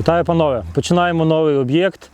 Вітаю, панове! Починаємо новий об'єкт.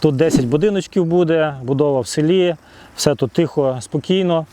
Тут 10 будиночків буде, будова в селі, все тут тихо, спокійно.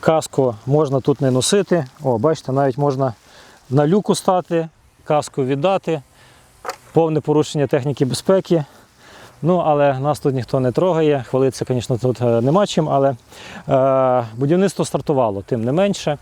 Каску можна тут не носити. О, бачите, навіть можна на люку стати, каску віддати, повне порушення техніки безпеки. Ну, але нас тут ніхто не трогає. Хвалитися, звісно, тут е, нема чим, але е, будівництво стартувало, тим не менше.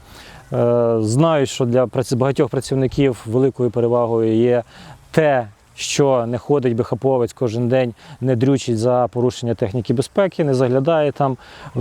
Е, знаю, що для багатьох працівників великою перевагою є те, що не ходить бихаповець кожен день, не дрючить за порушення техніки безпеки, не заглядає там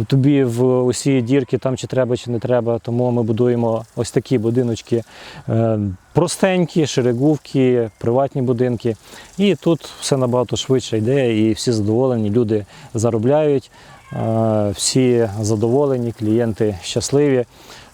тобі в усі дірки, там чи треба, чи не треба. Тому ми будуємо ось такі будиночки е, простенькі, шерегувки, приватні будинки. І тут все набагато швидше йде, і всі задоволені, люди заробляють, е, всі задоволені, клієнти щасливі.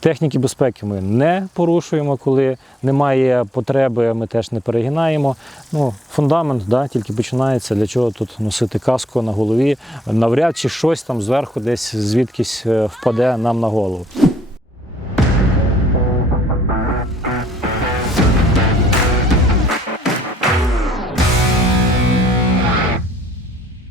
Техніки безпеки ми не порушуємо, коли немає потреби, ми теж не перегинаємо. Ну, фундамент да, тільки починається. Для чого тут носити каску на голові? Навряд чи щось там зверху десь звідкись е, впаде нам на голову.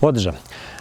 Отже,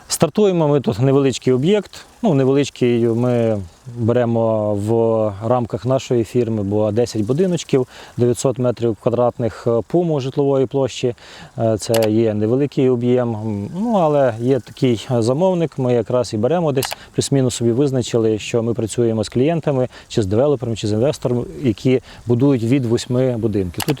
стартуємо ми тут невеличкий об'єкт. Ну, невеличкий ми беремо в рамках нашої фірми, бо 10 будиночків, 900 метрів квадратних е, пуму житлової площі. Е, Це є невеликий об'єм. Ну, але є такий замовник. Ми якраз і беремо десь плюс-мінус собі визначили, що ми працюємо з клієнтами, чи з девелоперами, чи з інвесторами, які будують від 8 будинків. Тут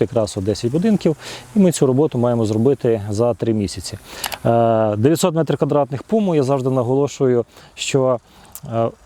якраз 10 будинків, і ми цю роботу маємо зробити за 3 місяці. Е, 900 метрів квадратних пуму. Я завжди наголошую, що е,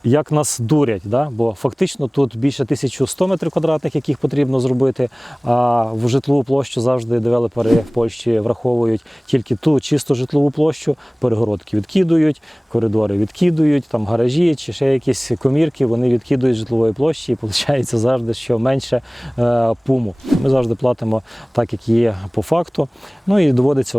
як нас дурять, да? бо фактично тут більше 1100 метрів квадратних, яких потрібно зробити. А в житлову площу завжди девелопери в Польщі враховують тільки ту чисту житлову площу, перегородки відкидують, коридори відкидують, там гаражі чи ще якісь комірки, вони відкидують житлової площі, і виходить завжди, що менше е, пуму. Ми завжди платимо так, як є по факту. Ну і доводиться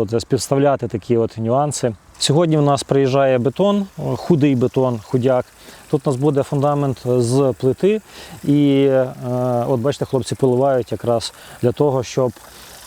от співставляти такі от нюанси. Сьогодні в нас приїжджає бетон, худий бетон, худяк. Тут у нас буде фундамент з плити. І е, от бачите, хлопці поливають якраз для того, щоб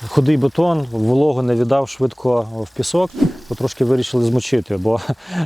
худий бетон вологу не віддав швидко в пісок. То трошки вирішили змочити. Бо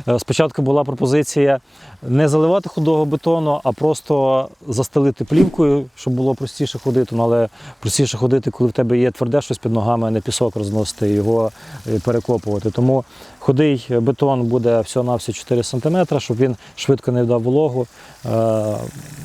е, спочатку була пропозиція не заливати худого бетону, а просто застелити плівкою, щоб було простіше ходити. Ну, але простіше ходити, коли в тебе є тверде щось під ногами, а не пісок розносити його е, перекопувати. Тому худий бетон буде всього-навсього 4 см, щоб він швидко не вдав вологу. Е,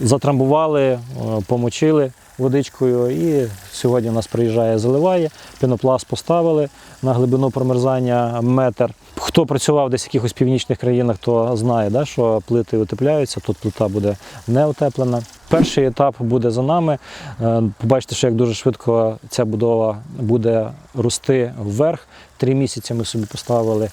Затрамбували, помочили водичкою. І сьогодні у нас приїжджає, заливає. Пінопласт поставили на глибину промерзання метр. Хто працював десь в якихось північних країнах, то знає, да, що плити утепляються, тут плита буде не утеплена. Перший етап буде за нами. Е, Побачите, що як дуже швидко ця будова буде рости вверх. Три місяці ми собі поставили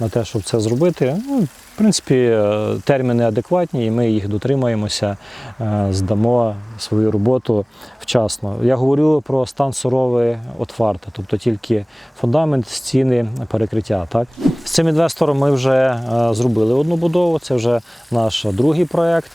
на те, щоб це зробити. Ну, в принципі, е, терміни адекватні, і ми їх дотримаємося, е, здамо свою роботу вчасно. Я говорю про стан суровий от фарта, тобто тільки фундамент, стіни, перекриття. Так? З цим інвестором ми вже е, зробили одну будову, це вже наш другий проєкт.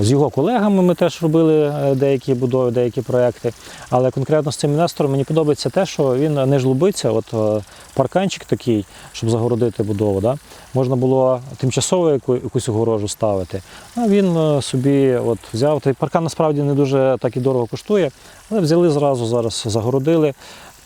З його колегами ми теж робили е, деякі будови, деякі проекти. Але конкретно з цим інвестором мені подобається те, що він не жлобиться. От е, парканчик такий, щоб загородити будову. Да? Можна було тимчасово яку- якусь огорожу ставити. А він е, собі от взяв. Той паркан насправді не дуже так і дорого коштує, але взяли зразу зараз, загородили.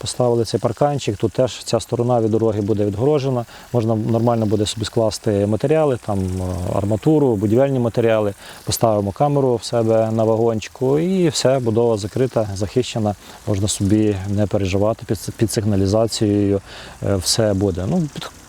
Поставили цей парканчик, тут теж ця сторона від дороги буде відгорожена. Можна нормально буде собі скласти матеріали, там е, арматуру, будівельні матеріали. Поставимо камеру в себе на вагончику і все, будова закрита, захищена. Можна собі не переживати під, під сигналізацією. е, Все буде. Ну,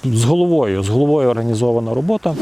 з головою, з головою організована робота.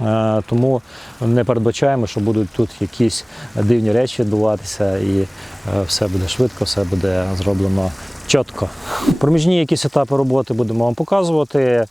Е, Тому не передбачаємо, що будуть тут якісь дивні речі відбуватися, і все буде швидко, все буде зроблено чітко. Проміжні якісь етапи роботи будемо вам показувати.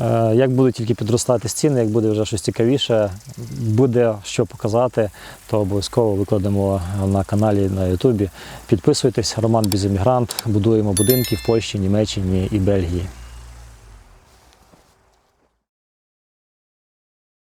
Е, Як будуть тільки підростати стіни, як буде вже щось цікавіше, буде що показати, то обов'язково викладемо на каналі на Ютубі. Підписуйтесь, Роман Біземігрант. Будуємо будинки в Польщі, Німеччині і Бельгії.